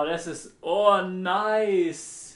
Oh, das ist. Oh, nice.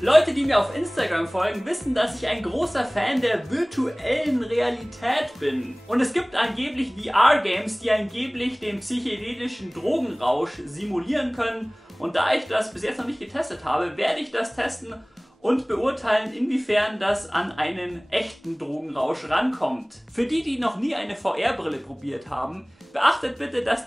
Leute, die mir auf Instagram folgen, wissen, dass ich ein großer Fan der virtuellen Realität bin. Und es gibt angeblich VR-Games, die angeblich den psychedelischen Drogenrausch simulieren können. Und da ich das bis jetzt noch nicht getestet habe, werde ich das testen und beurteilen, inwiefern das an einen echten Drogenrausch rankommt. Für die, die noch nie eine VR-Brille probiert haben, beachtet bitte, dass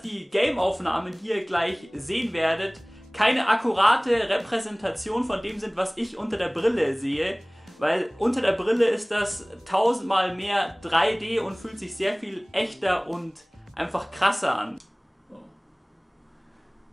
die Game-Aufnahmen, die ihr gleich sehen werdet, keine akkurate Repräsentation von dem sind, was ich unter der Brille sehe. Weil unter der Brille ist das tausendmal mehr 3D und fühlt sich sehr viel echter und einfach krasser an.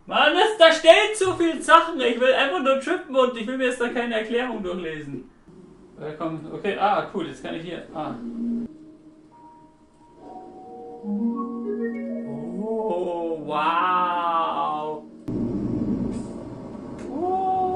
Mann, das, da stellen zu viele Sachen. Ich will einfach nur trippen und ich will mir jetzt da keine Erklärung durchlesen. Äh, komm, okay, ah, cool, jetzt kann ich hier. Ah. Oh, wow. Oh.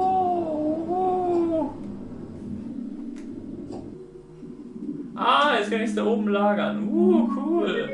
Ah, jetzt kann ich es da oben lagern. Uh, cool.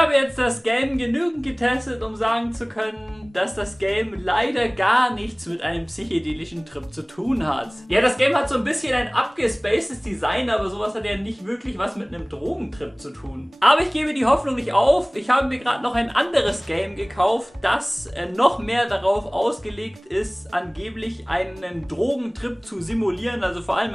Habe jetzt das Game genügend getestet, um sagen zu können, dass das Game leider gar nichts mit einem psychedelischen Trip zu tun hat. Ja, das Game hat so ein bisschen ein abgespacedes Design, aber sowas hat ja nicht wirklich was mit einem Drogentrip zu tun. Aber ich gebe die Hoffnung nicht auf. Ich habe mir gerade noch ein anderes Game gekauft, das äh, noch mehr darauf ausgelegt ist, angeblich einen Drogentrip zu simulieren, also vor allem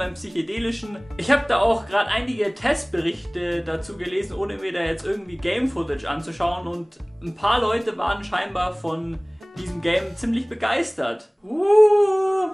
einen psychedelischen. Ich habe da auch gerade einige Testberichte dazu gelesen, ohne mir da jetzt irgendwie Game Footage anzuschauen und ein paar Leute waren scheinbar von diesem Game ziemlich begeistert. Uh,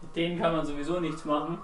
mit denen kann man sowieso nichts machen.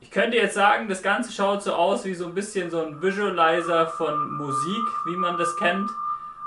Ich könnte jetzt sagen, das Ganze schaut so aus wie so ein bisschen so ein Visualizer von Musik, wie man das kennt.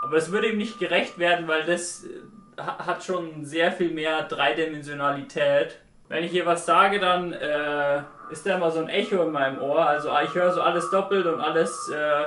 Aber es würde ihm nicht gerecht werden, weil das äh, hat schon sehr viel mehr Dreidimensionalität. Wenn ich hier was sage, dann äh, ist da immer so ein Echo in meinem Ohr. Also ich höre so alles doppelt und alles äh,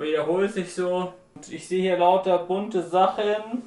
wiederholt sich so. Und ich sehe hier lauter bunte Sachen.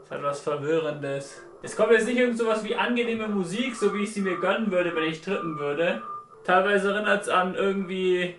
Das hat was Verwirrendes. Es kommt jetzt nicht irgend sowas wie angenehme Musik, so wie ich sie mir gönnen würde, wenn ich trippen würde. Teilweise erinnert es an irgendwie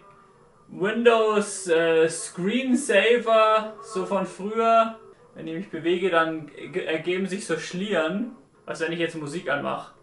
Windows äh, Screensaver, so von früher. Wenn ich mich bewege, dann ergeben sich so Schlieren. Was, wenn ich jetzt Musik anmache?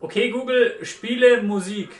Okay, Google, spiele Musik.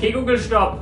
Okay, Google, stopp.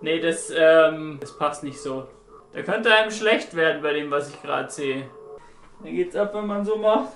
Nee, das, ähm, das passt nicht so. Da könnte einem schlecht werden bei dem, was ich gerade sehe. Dann geht's ab, wenn man so macht.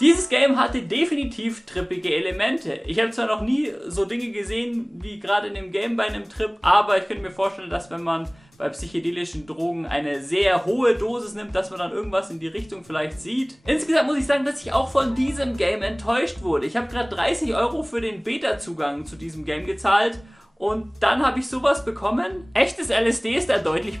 Dieses Game hatte definitiv trippige Elemente. Ich habe zwar noch nie so Dinge gesehen wie gerade in dem Game bei einem Trip, aber ich könnte mir vorstellen, dass wenn man bei psychedelischen Drogen eine sehr hohe Dosis nimmt, dass man dann irgendwas in die Richtung vielleicht sieht. Insgesamt muss ich sagen, dass ich auch von diesem Game enttäuscht wurde. Ich habe gerade 30 Euro für den Beta-Zugang zu diesem Game gezahlt und dann habe ich sowas bekommen. Echtes LSD ist da deutlich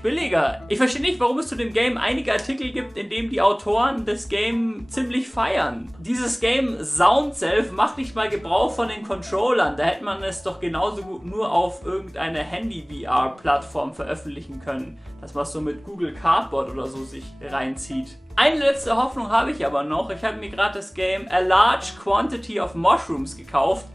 billiger. Ich verstehe nicht, warum es zu dem Game einige Artikel gibt, in dem die Autoren das Game ziemlich feiern. Dieses Game Soundself macht nicht mal Gebrauch von den Controllern. Da hätte man es doch genauso gut nur auf irgendeine Handy-VR-Plattform veröffentlichen können. Das was so mit Google Cardboard oder so sich reinzieht. Eine letzte Hoffnung habe ich aber noch. Ich habe mir gerade das Game A Large Quantity of Mushrooms gekauft.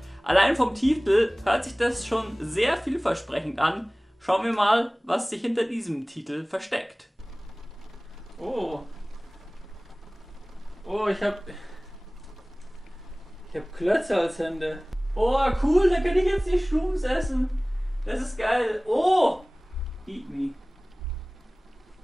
Allein vom Titel hört sich das schon sehr vielversprechend an. Schauen wir mal, was sich hinter diesem Titel versteckt. Oh. Oh, ich hab. Ich hab Klötze als Hände. Oh, cool, da kann ich jetzt die Shrooms essen. Das ist geil. Oh! Eat me.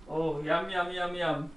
Oh, yum, yum, yum, yum.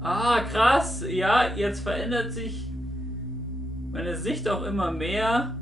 Ah, krass. Ja, jetzt verändert sich meine Sicht auch immer mehr.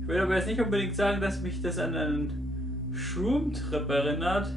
Ich würde aber jetzt nicht unbedingt sagen, dass mich das an einen Shroom-Trip erinnert.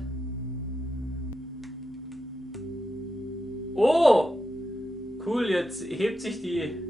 Oh! Cool, jetzt hebt sich die...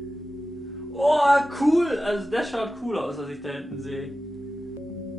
Oh, cool! Also das schaut cool aus, was ich da hinten sehe.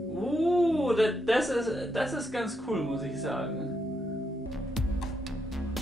Uh, das ist, das ist ganz cool, muss ich sagen.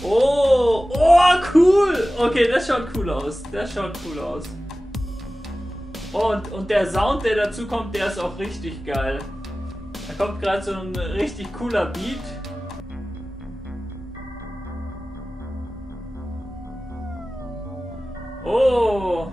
Oh, oh, cool. Okay, das schaut cool aus. Das schaut cool aus. Und, und der Sound, der dazu kommt, der ist auch richtig geil. Da kommt gerade so ein richtig cooler Beat. Oh!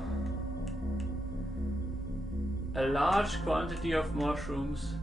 A large quantity of mushrooms.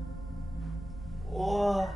Oh!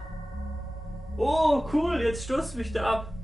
Oh, cool, jetzt stoßt mich da ab.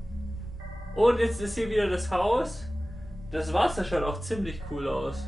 Und jetzt ist hier wieder das Haus. Das Wasser schaut auch ziemlich cool aus.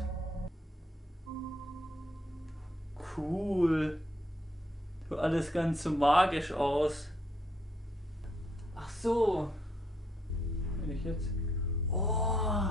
Cool. Sieht alles ganz so magisch aus. Ach so. Wenn ich jetzt. Oh.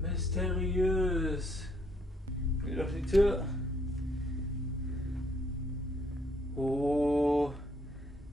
Mysteriös. Geht auf die Tür. Oh.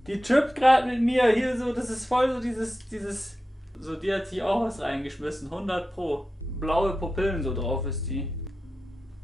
Die trippt gerade mit mir hier so, das ist voll so dieses, dieses, so die hat sich auch was reingeschmissen, 100 pro. Blaue Pupillen so drauf ist die.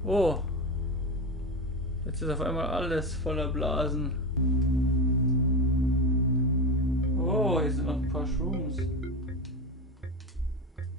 Oh. Jetzt ist auf einmal alles voller Blasen. Oh, hier sind noch ein paar Shrooms.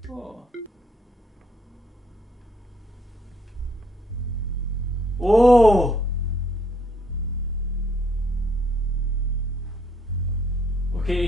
Oh. Oh!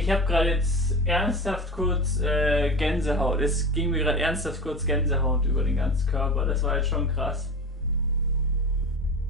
Ich habe gerade jetzt ernsthaft kurz äh, Gänsehaut. Es ging mir gerade ernsthaft kurz Gänsehaut über den ganzen Körper. Das war jetzt schon krass.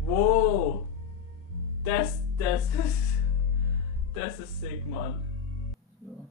Wow! Das, das ist. Das ist sick, Mann. So.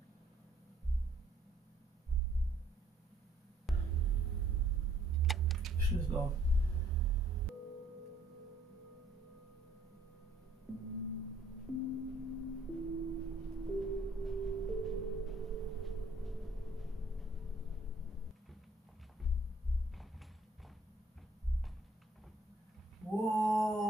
Schlüssel auf.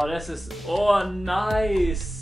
Boah, das ist. Oh, nice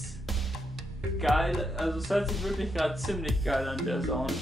geil, also es hört sich wirklich gerade ziemlich geil an, der Sound.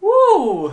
Uh.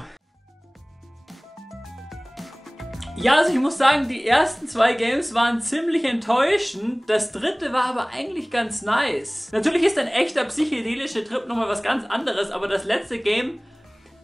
Ja, also ich muss sagen, die ersten zwei Games waren ziemlich enttäuschend. Das dritte war aber eigentlich ganz nice. Natürlich ist ein echter psychedelischer Trip nochmal was ganz anderes, aber das letzte Game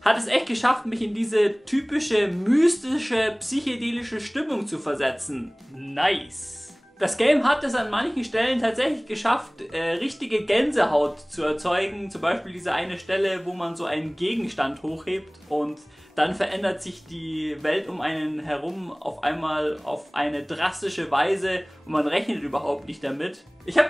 hat es echt geschafft, mich in diese typische mystische, psychedelische Stimmung zu versetzen. Nice. Das Game hat es an manchen Stellen tatsächlich geschafft, äh, richtige Gänsehaut zu erzeugen. Zum Beispiel diese eine Stelle, wo man so einen Gegenstand hochhebt und dann verändert sich die Welt um einen herum auf einmal auf eine drastische Weise und man rechnet überhaupt nicht damit. Ich habe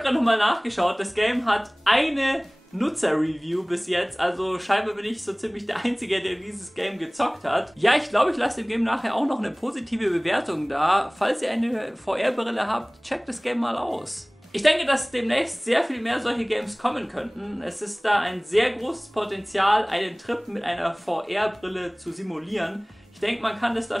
gerade nochmal nachgeschaut, das Game hat eine Nutzer-Review bis jetzt. Also scheinbar bin ich so ziemlich der Einzige, der dieses Game gezockt hat. Ja, ich glaube, ich lasse dem Game nachher auch noch eine positive Bewertung da. Falls ihr eine VR-Brille habt, checkt das Game mal aus. Ich denke, dass demnächst sehr viel mehr solche Games kommen könnten. Es ist da ein sehr großes Potenzial, einen Trip mit einer VR-Brille zu simulieren. Ich denke, man kann das da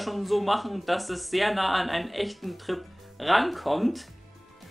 schon so machen, dass es sehr nah an einen echten Trip rankommt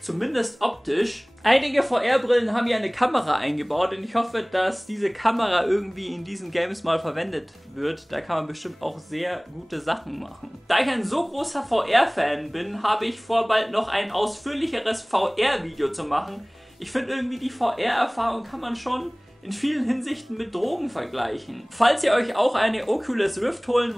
zumindest optisch. Einige VR-Brillen haben ja eine Kamera eingebaut und ich hoffe, dass diese Kamera irgendwie in diesen Games mal verwendet wird. Da kann man bestimmt auch sehr gute Sachen machen. Da ich ein so großer VR-Fan bin, habe ich vor, bald noch ein ausführlicheres VR-Video zu machen. Ich finde irgendwie die VR-Erfahrung kann man schon in vielen Hinsichten mit Drogen vergleichen. Falls ihr euch auch eine Oculus Rift holen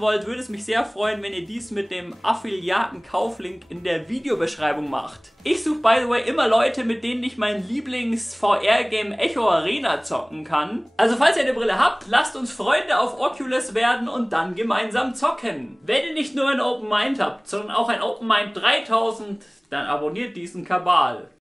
wollt, würde es mich sehr freuen, wenn ihr dies mit dem Affiliaten-Kauflink in der Videobeschreibung macht. Ich suche by the way immer Leute, mit denen ich mein Lieblings-VR-Game Echo Arena zocken kann. Also falls ihr eine Brille habt, lasst uns Freunde auf Oculus werden und dann gemeinsam zocken. Wenn ihr nicht nur ein Open Mind habt, sondern auch ein Open Mind 3000, dann abonniert diesen Kabal.